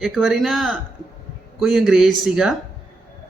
ਇੱਕ ਵਾਰੀ ਨਾ ਕੋਈ ਅੰਗਰੇਜ਼ ਸੀਗਾ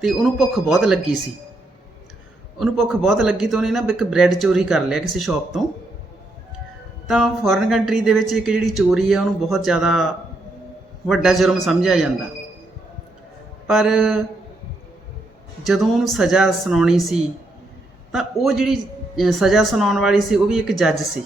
ਤੇ ਉਹਨੂੰ ਭੁੱਖ ਬਹੁਤ ਲੱਗੀ ਸੀ। ਉਹਨੂੰ ਭੁੱਖ ਬਹੁਤ ਲੱਗੀ ਤਾਂ ਉਹਨੇ ਨਾ ਇੱਕ ਬ੍ਰੈਡ ਚੋਰੀ ਕਰ ਲਿਆ ਕਿਸੇ ਸ਼ਾਪ ਤੋਂ। ਤਾਂ ਫੋਰਨ ਕੰਟਰੀ ਦੇ ਵਿੱਚ ਇੱਕ ਜਿਹੜੀ ਚੋਰੀ ਹੈ ਉਹਨੂੰ ਬਹੁਤ ਜ਼ਿਆਦਾ ਵੱਡਾ ਜੁਰਮ ਸਮਝਿਆ ਜਾਂਦਾ। ਪਰ ਜਦੋਂ ਉਹਨੂੰ ਸਜ਼ਾ ਸੁਣਾਉਣੀ ਸੀ, ਤਾਂ ਉਹ ਜਿਹੜੀ ਸਜ਼ਾ ਸੁਣਾਉਣ ਵਾਲੀ ਸੀ, ਉਹ ਵੀ ਇੱਕ ਜੱਜ ਸੀ।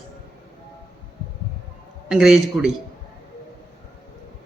ਅੰਗਰੇਜ਼ ਕੁੜੀ।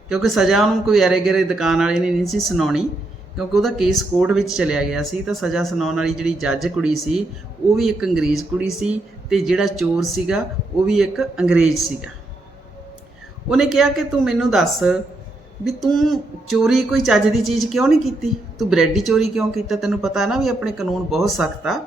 ਕਿਉਂਕਿ ਸਜ਼ਾ ਉਹਨੂੰ ਕੋਈ ਐਰੇ ਗਰੇ ਦੁਕਾਨ ਵਾਲੇ ਨੇ ਨਹੀਂ ਸੀ ਸੁਣਾਉਣੀ, ਕਿਉਂਕਿ ਉਹਦਾ ਕੇਸ ਕੋਰਟ ਵਿੱਚ ਚਲਿਆ ਗਿਆ ਸੀ, ਤਾਂ ਸਜ਼ਾ ਸੁਣਾਉਣ ਵਾਲੀ ਜਿਹੜੀ ਜੱਜ ਕੁੜੀ ਸੀ, ਉਹ ਵੀ ਇੱਕ ਅੰਗਰੇਜ਼ ਕੁੜੀ ਸੀ ਤੇ ਜਿਹੜਾ ਚੋਰ ਸੀਗਾ, ਉਹ ਵੀ ਇੱਕ ਅੰਗਰੇਜ਼ ਸੀਗਾ। ਉਹਨੇ ਕਿਹਾ ਕਿ ਤੂੰ ਮੈਨੂੰ ਦੱਸ ਵੀ ਤੂੰ ਚੋਰੀ ਕੋਈ ਚੱਜ ਦੀ ਚੀਜ਼ ਕਿਉਂ ਨਹੀਂ ਕੀਤੀ? ਤੂੰ ਬ੍ਰੈਡ ਦੀ ਚੋਰੀ ਕਿਉਂ ਕੀਤਾ? ਤੈਨੂੰ ਪਤਾ ਨਾ ਵੀ ਆਪਣੇ ਕਾਨੂੰਨ ਬਹੁਤ ਸਖਤ ਆ।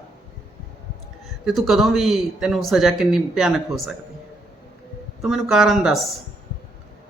ਤੇ ਤੂੰ ਕਦੋਂ ਵੀ ਤੈਨੂੰ ਸਜ਼ਾ ਕਿੰਨੀ ਭਿਆਨਕ ਹੋ ਸਕਦੀ? ਤੂੰ ਮੈਨੂੰ ਕਾਰਨ ਦੱਸ।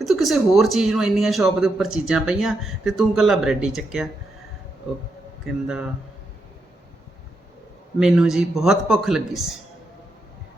ਵੀ ਤੂੰ ਕਿਸੇ ਹੋਰ ਚੀਜ਼ ਨੂੰ ਇੰਨੀਆਂ ਸ਼ਾਪ ਦੇ ਉੱਪਰ ਚੀਜ਼ਾਂ ਪਈਆਂ ਤੇ ਤੂੰ ਕੱਲਾ ਬ੍ਰੈਡ ਹੀ ਚੱਕਿਆ। ਉਹ ਕਹਿੰਦਾ, ਮੈਨੂੰ ਜੀ ਬਹੁਤ ਭੁੱਖ ਲੱਗੀ ਸੀ।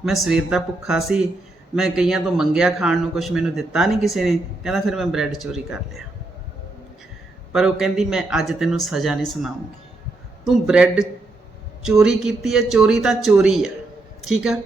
ਮੈਂ ਸਵੇਰ ਦਾ ਭੁੱਖਾ ਸੀ। ਮੈਂ ਕਈਆਂ ਤੋਂ ਮੰਗਿਆ ਖਾਣ ਨੂੰ ਕੁਝ ਮੈਨੂੰ ਦਿੱਤਾ ਨਹੀਂ ਕਿਸੇ ਨੇ। ਕਹਿੰਦਾ, ਫਿਰ ਮੈਂ ਬ੍ਰੈਡ ਚੋਰੀ ਕਰ ਲਿਆ। ਪਰ ਉਹ ਕਹਿੰਦੀ, ਮੈਂ ਅੱਜ ਤੈਨੂੰ ਸਜ਼ਾ ਨਹੀਂ ਸੁਣਾਉਂਗੀ। ਤੂੰ ਬ੍ਰੈਡ ਚੋਰੀ ਕੀਤੀ ਹੈ, ਚੋਰੀ ਤਾਂ ਚੋਰੀ ਹੈ। ਠੀਕ ਹੈ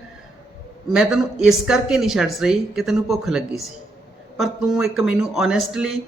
ਮੈਂ ਤੈਨੂੰ ਇਸ ਕਰਕੇ ਨਹੀਂ ਛੱਡ ਰਹੀ ਕਿ ਤੈਨੂੰ ਭੁੱਖ ਲੱਗੀ ਸੀ। ਪਰ ਤੂੰ ਇੱਕ ਮੈਨੂੰ ਓਨੈਸਟਲੀ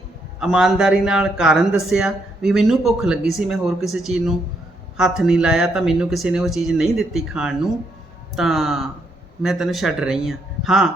ਇਮਾਨਦਾਰੀ ਨਾਲ ਕਾਰਨ ਦੱਸਿਆ ਵੀ ਮੈਨੂੰ ਭੁੱਖ ਲੱਗੀ ਸੀ, ਮੈਂ ਹੋਰ ਕਿਸੇ ਚੀਜ਼ ਨੂੰ ਹੱਥ ਨਹੀਂ ਲਾਇਆ ਤਾਂ ਮੈਨੂੰ ਕਿਸੇ ਨੇ ਉਹ ਚੀਜ਼ ਨਹੀਂ ਦਿੱਤੀ ਖਾਣ ਨੂੰ, ਤਾਂ ਮੈਂ ਤੈਨੂੰ ਛੱਡ ਰਹੀ ਹਾਂ। ਹਾਂ,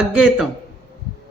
ਅੱਗੇ ਤੋਂ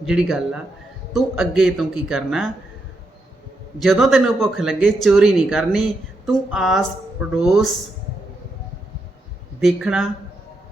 ਜਿਹੜੀ ਗੱਲ ਆ, ਤੂੰ ਅੱਗੇ ਤੋਂ ਕੀ ਕਰਨਾ? ਜਦੋਂ ਤੈਨੂੰ ਭੁੱਖ ਲੱਗੇ, ਚੋਰੀ ਨਹੀਂ ਕਰਨੀ, ਤੂੰ ਆਸ ਪੜੋਸ ਦੇਖਣਾ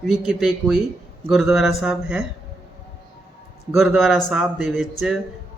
ਵੀ ਕਿਤੇ ਕੋਈ ਗੁਰਦੁਆਰਾ ਸਾਹਿਬ ਹੈ? ਗੁਰਦੁਆਰਾ ਸਾਹਿਬ ਦੇ ਵਿੱਚ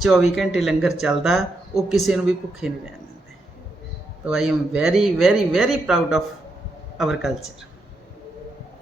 24 ਘੰਟੇ ਲੰਗਰ ਚੱਲਦਾ, ਉਹ ਕਿਸੇ ਨੂੰ ਵੀ ਭੁੱਖੇ ਨਹੀਂ ਰਹਿਣ ਦਿੰਦੇ। ਤੋ I am very very very proud of our culture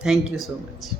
thank you so much